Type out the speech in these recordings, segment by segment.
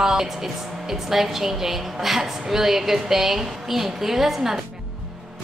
It's, it's, it's life-changing. That's really a good thing. Clean and clear, that's another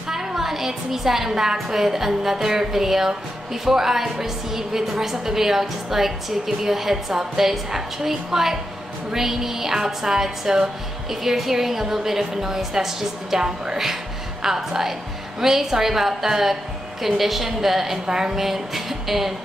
Hi everyone, it's Luisa and I'm back with another video. Before I proceed with the rest of the video, I'd just like to give you a heads up that it's actually quite rainy outside so if you're hearing a little bit of a noise, that's just the downpour outside. I'm really sorry about the condition, the environment and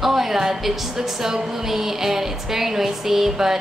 oh my god, it just looks so gloomy and it's very noisy but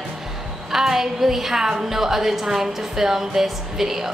I really have no other time to film this video.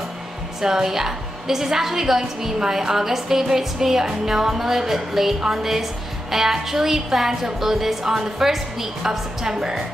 So yeah, this is actually going to be my August favorites video. I know I'm a little bit late on this. I actually planned to upload this on the first week of September.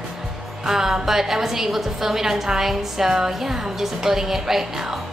Uh, but I wasn't able to film it on time, so yeah, I'm just uploading it right now.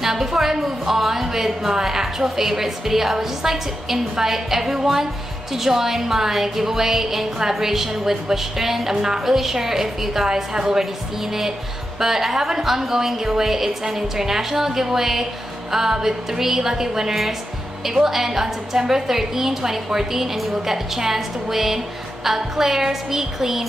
Now before I move on with my actual favorites video, I would just like to invite everyone to join my giveaway in collaboration with Wishtrend. I'm not really sure if you guys have already seen it, but I have an ongoing giveaway. It's an international giveaway uh, with three lucky winners. It will end on September 13, 2014 and you will get the chance to win a Claire's Sweet Clean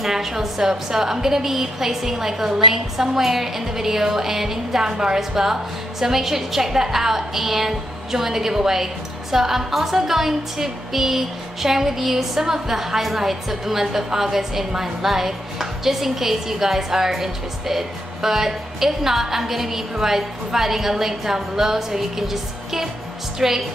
Natural Soap. So I'm gonna be placing like a link somewhere in the video and in the down bar as well. So make sure to check that out and join the giveaway. So I'm also going to be sharing with you some of the highlights of the month of August in my life, just in case you guys are interested. But if not, I'm going to be provide, providing a link down below so you can just skip straight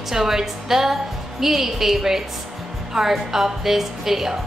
towards the beauty favorites part of this video.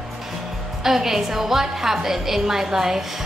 Okay, so what happened in my life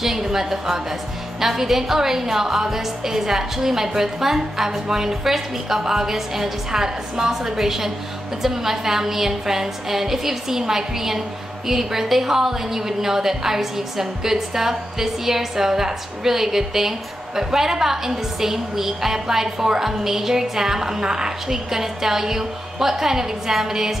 during the month of August? Now if you didn't already know, August is actually my birth month. I was born in the first week of August and I just had a small celebration with some of my family and friends. And if you've seen my Korean beauty birthday haul, then you would know that I received some good stuff this year, so that's really a good thing. But right about in the same week, I applied for a major exam. I'm not actually gonna tell you what kind of exam it is,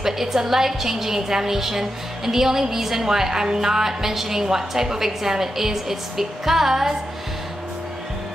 but it's a life-changing examination. And the only reason why I'm not mentioning what type of exam it is, it's because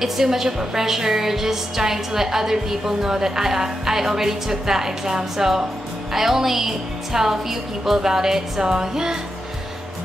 it's too much of a pressure just trying to let other people know that I, I already took that exam. So I only tell a few people about it. So yeah,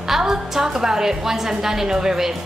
I will talk about it once I'm done and over with.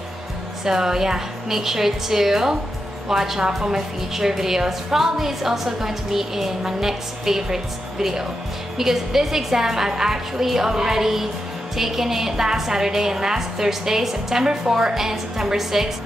So yeah, make sure to watch out for my future videos. Probably it's also going to be in my next favorites video. Because this exam I've actually already taken it last Saturday and last Thursday, September 4 and September 6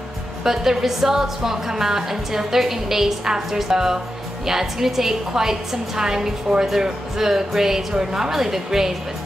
but the results won't come out until 13 days after so yeah it's gonna take quite some time before the the grades or not really the grades but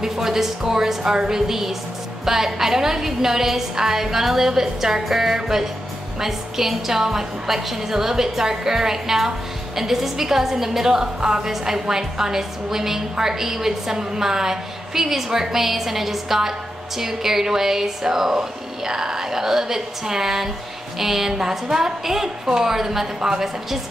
before the scores are released. But I don't know if you've noticed I've gone a little bit darker but my skin tone my complexion is a little bit darker right now. And this is because in the middle of August I went on a swimming party with some of my previous workmates and I just got too carried away so yeah I got a little bit tan and that's about it for the month of August. I've just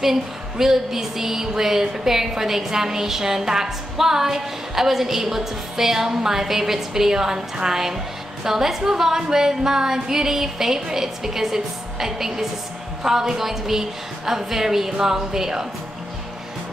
been really busy with preparing for the examination. That's why I wasn't able to film my favorites video on time. So let's move on with my beauty favorites because it's I think this is probably going to be a very long video.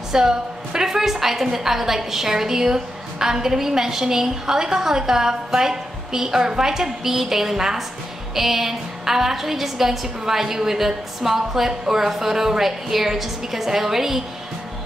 So for the first item that I would like to share with you I'm gonna be mentioning Holika Holika Vite B or Vita B Daily Mask and I'm actually just going to provide you with a small clip or a photo right here just because I already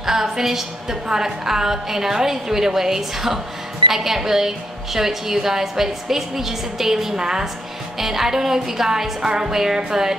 uh, finished the product out and I already threw it away so I can't really show it to you guys but it's basically just a daily mask and I don't know if you guys are aware but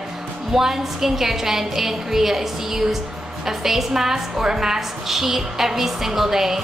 one skincare trend in Korea is to use a face mask or a mask sheet every single day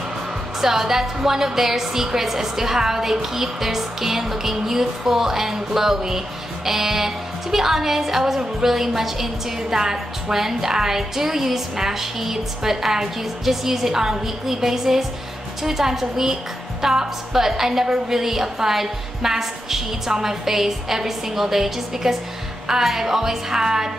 so that's one of their secrets as to how they keep their skin looking youthful and glowy. And to be honest, I wasn't really much into that trend. I do use mask sheets, but I use, just use it on a weekly basis, two times a week tops, but I never really applied mask sheets on my face every single day just because I've always had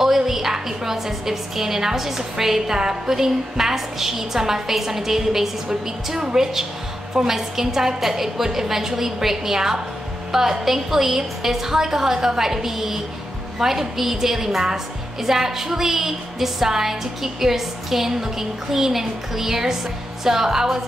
oily, acne-prone, sensitive skin and I was just afraid that putting mask sheets on my face on a daily basis would be too rich for my skin type that it would eventually break me out. But thankfully, this Holika Holika Vita B, Vita B Daily Mask is actually designed to keep your skin looking clean and clear. So I was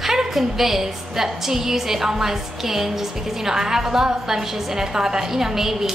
kind of convinced that to use it on my skin just because you know I have a lot of blemishes and I thought that you know maybe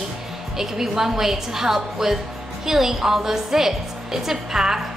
it could be one way to help with healing all those zits. It's a pack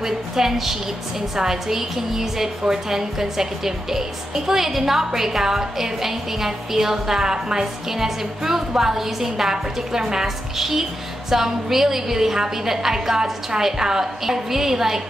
with 10 sheets inside so you can use it for 10 consecutive days. Thankfully it did not break out. If anything I feel that my skin has improved while using that particular mask sheet so I'm really really happy that I got to try it out. And I really like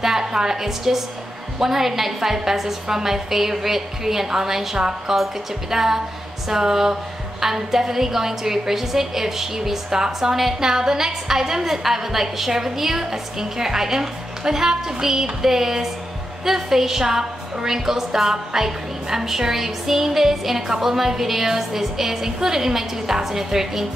that product. It's just 195 pesos from my favorite Korean online shop called Kachipida. So I'm definitely going to repurchase it if she restocks on it. Now the next item that I would like to share with you, a skincare item, would have to be this the Face Shop Wrinkle Stop Eye Cream. I'm sure you've seen this in a couple of my videos. This is included in my 2013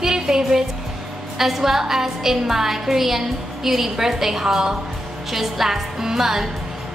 beauty favorites as well as in my Korean beauty birthday haul just last month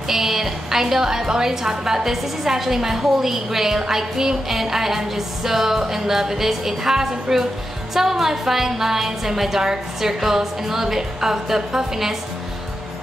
and I know I've already talked about this. This is actually my holy grail eye cream and I am just so in love with this. It has improved some of my fine lines and my dark circles and a little bit of the puffiness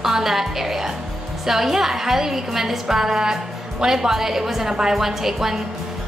on that area. So yeah, I highly recommend this product. When I bought it, it was in a buy one take one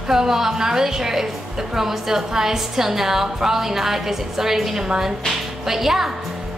promo. I'm not really sure if the promo still applies till now. Probably not because it's already been a month. But yeah,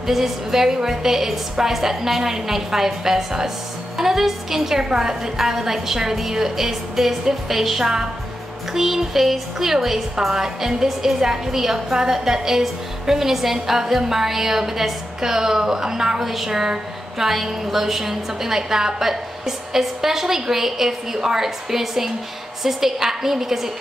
this is very worth it. It's priced at 995 pesos. Another skincare product that I would like to share with you is this The Face Shop Clean Face Clear Away Spot and this is actually a product that is reminiscent of the Mario Badescu, I'm not really sure, drying lotion, something like that but it's especially great if you are experiencing cystic acne because it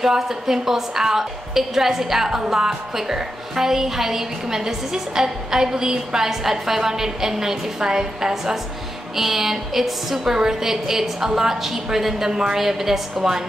draws the pimples out, it dries it out a lot quicker. Highly, highly recommend this. This is at, I believe priced at 595 pesos and it's super worth it. It's a lot cheaper than the Mario Badescu one.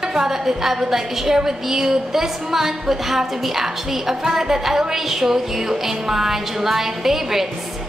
Product that I would like to share with you this month would have to be actually a product that I already showed you in my July favorites.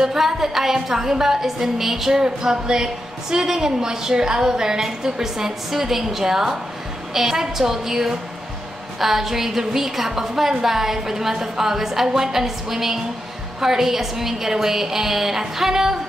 The product that I am talking about is the Nature Republic Soothing and Moisture Aloe Vera 92% Soothing Gel. And I've told you uh, during the recap of my life for the month of August, I went on a swimming party, a swimming getaway, and I kind of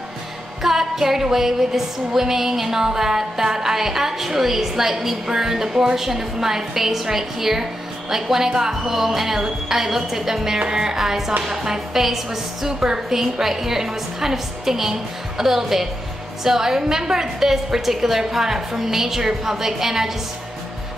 got carried away with the swimming and all that that I actually slightly burned the portion of my face right here like when I got home and I, look, I looked at the mirror I saw that my face was super pink right here and was kind of stinging a little bit. So I remember this particular product from Nature Republic and I just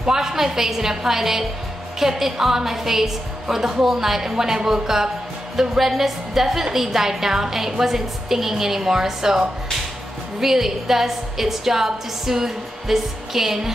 washed my face and applied it kept it on my face for the whole night. And when I woke up the redness definitely died down and it wasn't stinging anymore. So really does its job to soothe the skin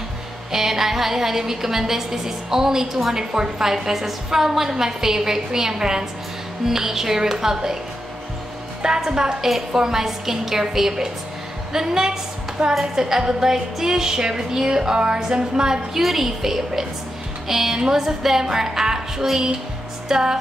and I highly highly recommend this this is only 245 pesos from one of my favorite Korean brands Nature Republic that's about it for my skincare favorites the next products that I would like to share with you are some of my beauty favorites and most of them are actually stuff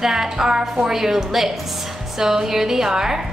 that are for your lips. So here they are.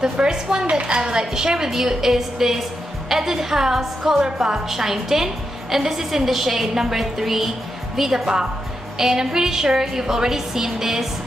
The first one that I would like to share with you is this Etude House Color Pop Shine Tint and this is in the shade number 3 Vita Pop and I'm pretty sure you've already seen this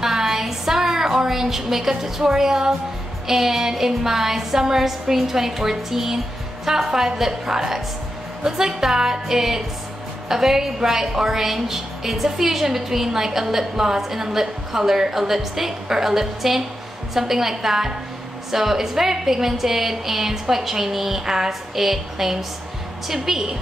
my summer orange makeup tutorial and in my summer spring 2014 top 5 lip products looks like that it's a very bright orange. It's a fusion between like a lip gloss and a lip color, a lipstick or a lip tint, something like that. So it's very pigmented and it's quite shiny as it claims to be.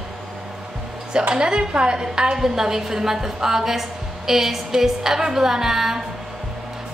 So another product that I've been loving for the month of August is this Ever Bilena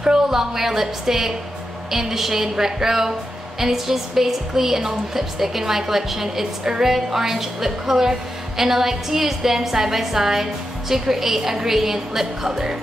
Pro Longwear Lipstick in the shade Retro. And it's just basically an old lipstick in my collection. It's a red-orange lip color and I like to use them side by side to create a gradient lip color.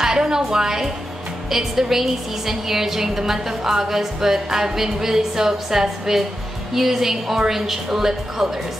I don't know why. It's the rainy season here during the month of August but I've been really so obsessed with using orange lip colors.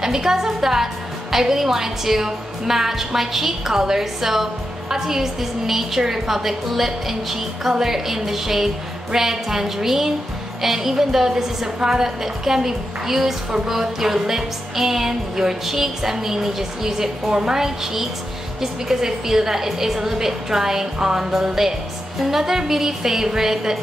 And because of that, I really wanted to match my cheek color. So I had to use this Nature Republic lip and cheek color in the shade Red Tangerine. And even though this is a product that can be used for both your lips and your cheeks I mainly just use it for my cheeks just because I feel that it is a little bit drying on the lips another beauty favorite that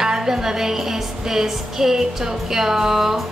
I've been loving is this Kate Tokyo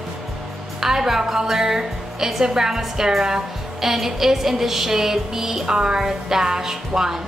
eyebrow color it's a brown mascara and it is in the shade BR-1.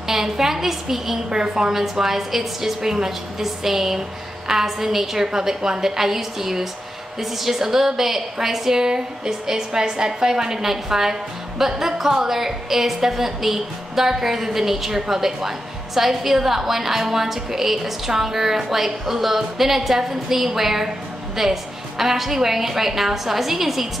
And frankly speaking, performance-wise, it's just pretty much the same as the Nature Republic one that I used to use. This is just a little bit pricier. This is priced at 595 but the color is definitely darker than the Nature Republic one. So I feel that when I want to create a stronger like look, then I definitely wear this. I'm actually wearing it right now, so as you can see, it's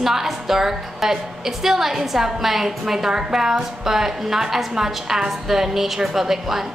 not as dark, but it still lightens up my, my dark brows, but not as much as the Nature Republic one.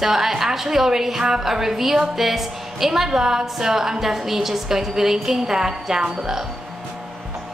So I actually already have a review of this in my blog, so I'm definitely just going to be linking that down below.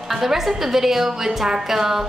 Uh, the rest of the video would tackle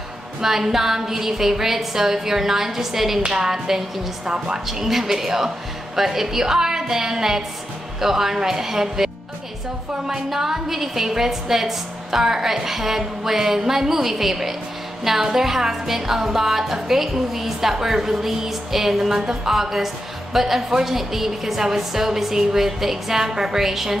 my non-beauty favorites, so if you're not interested in that, then you can just stop watching the video. But if you are, then let's go on right ahead with Okay, so for my non-beauty favorites, let's start right ahead with my movie favorite. Now, there has been a lot of great movies that were released in the month of August, but unfortunately, because I was so busy with the exam preparation,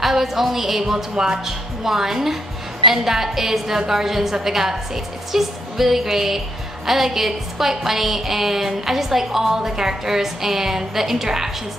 I was only able to watch one, and that is the Guardians of the Galaxy. It's just really great. I like it, it's quite funny, and I just like all the characters and the interactions.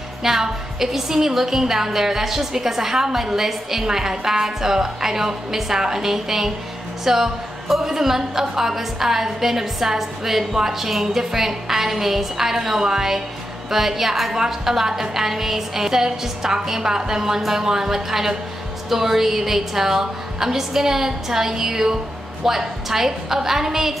Now, if you see me looking down there, that's just because I have my list in my iPad so I don't miss out on anything. So over the month of August, I've been obsessed with watching different animes. I don't know why, but yeah, I've watched a lot of animes and instead of just talking about them one by one, what kind of story they tell, I'm just gonna tell you what type of anime it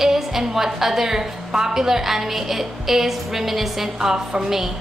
is and what other popular anime it is reminiscent of for me.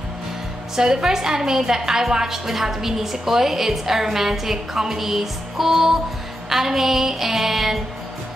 So the first anime that I watched would have to be Nisekoi. It's a romantic comedy school anime and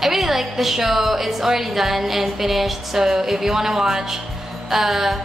I really like the show. It's already done and finished so if you want to watch uh,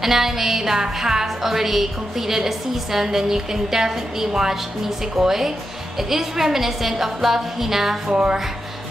an anime that has already completed a season then you can definitely watch Nisekoi. It is reminiscent of Love Hina for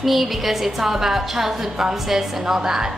me because it's all about childhood promises and all that.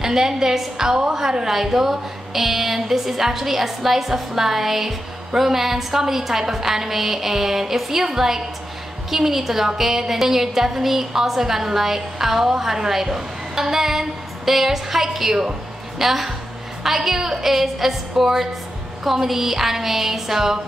And then there's Ao Haru Raido and this is actually a slice of life romance comedy type of anime and if you've liked Kimi ni Todoke then, you're definitely also gonna like Ao Haru Raido. And then there's Haikyuu. Now Haikyuu is a sports comedy anime so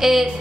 it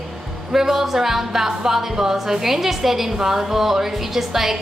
revolves around volleyball so if you're interested in volleyball or if you just like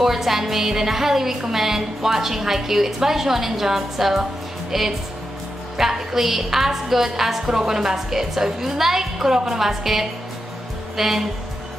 sports anime, then I highly recommend watching Haikyuu. It's by Shonen Jump, so it's practically as good as Kuroko no Basket. So if you like Kuroko no Basket, then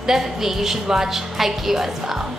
definitely you should watch Haikyuu as well.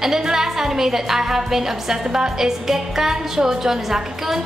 And then the last anime that I have been obsessed about is Gekkan Shoujo Nozaki-kun.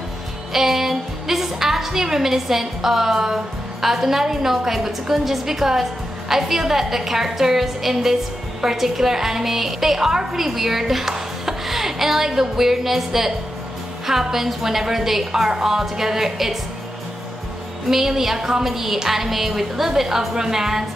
And this is actually reminiscent of uh, Tonari no Kaibutsu-kun just because I feel that the characters in this particular anime, they are pretty weird. and I like the weirdness that happens whenever they are all together. It's mainly a comedy anime with a little bit of romance.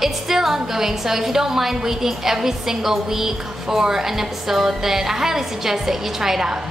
It's still ongoing, so if you don't mind waiting every single week for an episode, then I highly suggest that you try it out.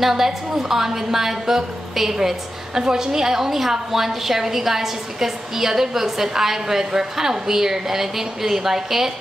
Now let's move on with my book favorites. Unfortunately, I only have one to share with you guys just because the other books that I read were kind of weird and I didn't really like it.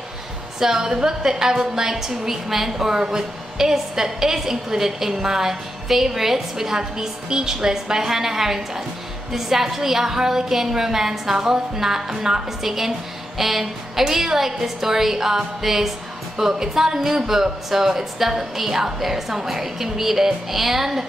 So the book that I would like to recommend or what is that is included in my favorites would have to be Speechless by Hannah Harrington. This is actually a Harlequin romance novel, if not, I'm not mistaken. And I really like the story of this book. It's not a new book, so it's definitely out there somewhere. You can read it. And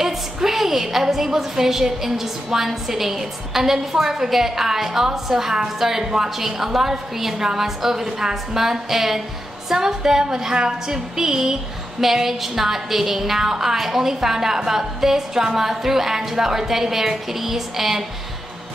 it's great! I was able to finish it in just one sitting. It's, and then before I forget, I also have started watching a lot of Korean dramas over the past month and some of them would have to be Marriage Not Dating. Now, I only found out about this drama through Angela or Teddy Bear Kitties and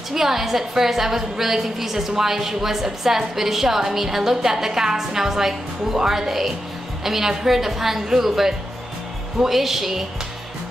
to be honest, at first I was really confused as to why she was obsessed with the show. I mean, I looked at the cast and I was like, who are they? I mean, I've heard of Han Groo, but who is she?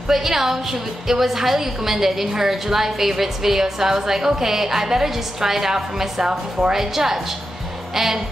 But you know, she it was highly recommended in her July favorites video, so I was like, okay, I better just try it out for myself before I judge. And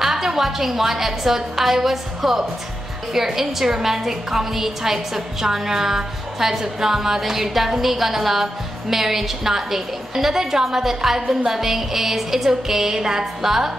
after watching one episode, I was hooked. If you're into romantic comedy types of genre, types of drama, then you're definitely gonna love Marriage Not Dating. Another drama that I've been loving is It's Okay, That's Love.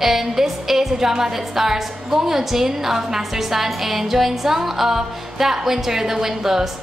And this is a drama that stars Gong Hyo-jin of Master Sun and Jo In-sung of That Winter the Wind Blows.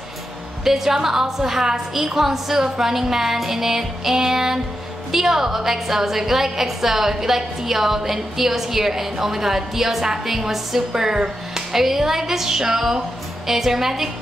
This drama also has Lee Kwang-soo of Running Man in it and D.O. of EXO. So if you like EXO, if you like D.O., then D.O.'s here and oh my god, D.O.'s acting was superb. I really like this show. It's a romantic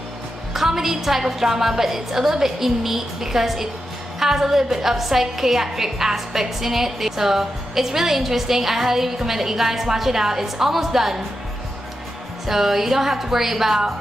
comedy type of drama but it's a little bit unique because it has a little bit of psychiatric aspects in it. So it's really interesting. I highly recommend that you guys watch it out. It's almost done. So you don't have to worry about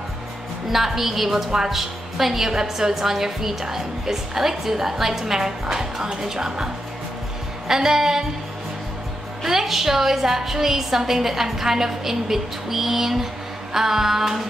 not being able to watch plenty of episodes on your free time because I like to do that. I like to marathon on a drama. And then the next show is actually something that I'm kind of in between. Um,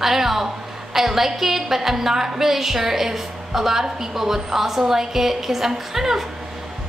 I don't know. I like it, but I'm not really sure if a lot of people would also like it because I'm kind of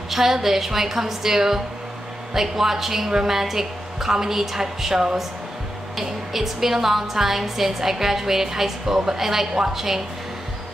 childish when it comes to like watching romantic comedy type shows. It's been a long time since I graduated high school, but I like watching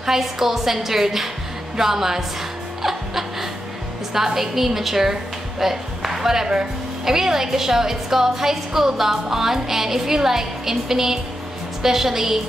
high school centered dramas. Does not make me mature, but whatever. I really like the show. It's called High School Love On, and if you like Infinite, especially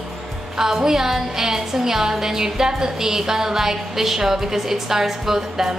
uh, Woohyun and Sungyeol, then you're definitely gonna like this show because it stars both of them.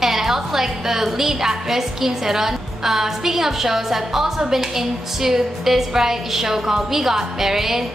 And I also like the lead actress, Kim Sae-ron. Uh, speaking of shows, I've also been into this variety show called We Got Married.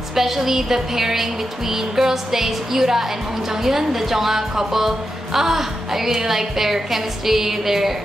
Especially the pairing between Girls' Day's Yura and Hong Jong-hyun, the Jongha couple. Ah, I really like their chemistry, their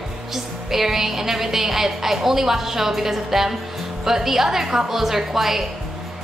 pairing and everything. I, I only watch the show because of them. But the other couples are quite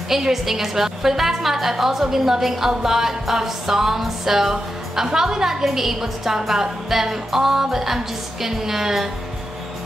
interesting as well. For the past month, I've also been loving a lot of songs, so I'm probably not gonna be able to talk about them all, but I'm just gonna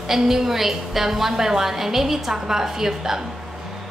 enumerate them one by one and maybe talk about a few of them.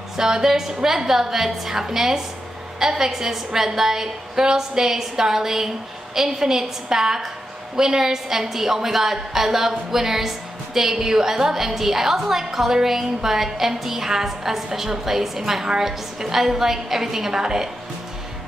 So there's Red Velvet's Happiness, f(x)'s Red Light, Girls' Day's Darling, Infinite's Back, Winner's Empty. Oh my god, I love Winner's debut. I love Empty. I also like Color Ring, but Empty has a special place in my heart just because I like everything about it.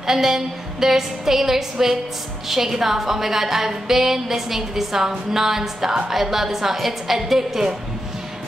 And then there's Taylor Swift's Shake It Off. Oh my god, I've been listening to this song non-stop. I love this song. It's addictive.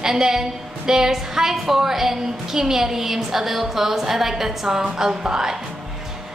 And then there's High 4 and Kim Ye-rim's A Little Close. I like that song a lot.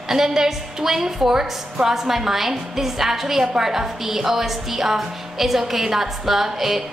And then there's Twin Forks, Cross My Mind. This is actually a part of the OST of It's Okay That's Love. It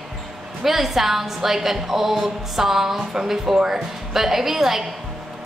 really sounds like an old song from before, but I really like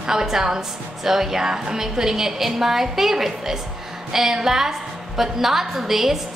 how it sounds. So yeah, I'm including it in my favorite list. And last but not the least,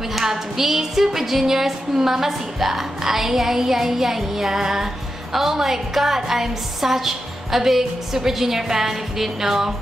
would have to be Super Junior's Mamacita. Ay, ay, ay, ay, ay. Oh my god, I'm such a big Super Junior fan if you didn't know.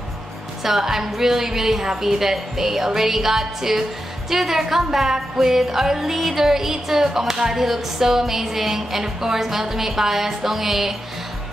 So I'm really, really happy that they already got to do their comeback with our leader, Leeteuk. Oh my god, he looks so amazing. And of course, my ultimate bias, Donghae,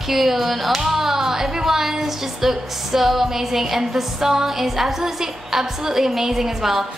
Kyun. Oh, everyone just looks so amazing. And the song is absolutely, absolutely amazing as well.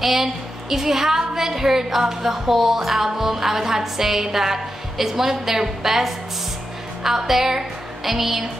And if you haven't heard of the whole album, I would have to say that it's one of their bests out there. I mean,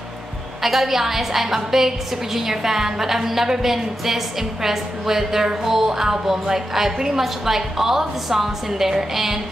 I gotta be honest, I'm a big Super Junior fan, but I've never been this impressed with their whole album. Like, I pretty much like all of the songs in there, and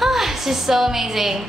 ah, it's just so amazing.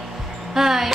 Ah,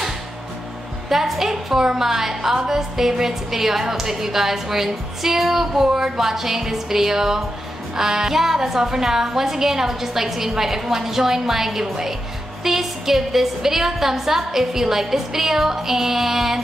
that's it for my August favorites video. I hope that you guys weren't too bored watching this video. Uh, yeah, that's all for now. Once again, I would just like to invite everyone to join my giveaway. Please give this video a thumbs up if you like this video, and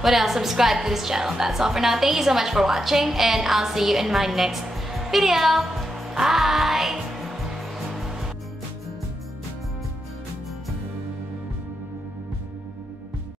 what else? Uh, subscribe to this channel. That's all for now. Thank you so much for watching and I'll see you in my next video. Bye!